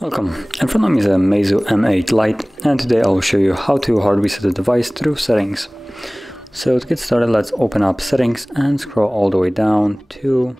Welcome, in front of me is a Meizu M8 Lite and today I will show you how to hard reset the device through settings. So to get started let's open up settings and scroll all the way down to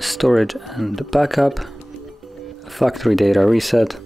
storage and backup, factory data reset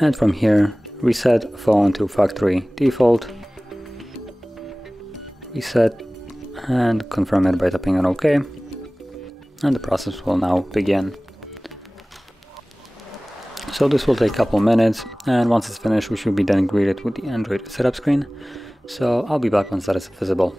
and from here reset phone to factory default, reset and confirm it by tapping on OK and the process will now begin. So this will take a couple minutes and once it's finished we should be then greeted with the Android setup screen. So I'll be back once that is visible.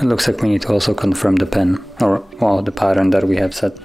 It looks like we need to also confirm the pin or well the pattern that we have set.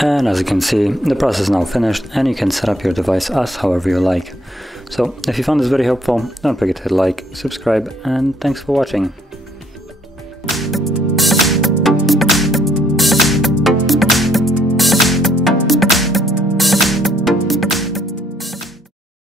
And as you can see, the process is now finished and you can set up your device as however you like. So if you found this very helpful, don't forget to hit like, subscribe and thanks for watching.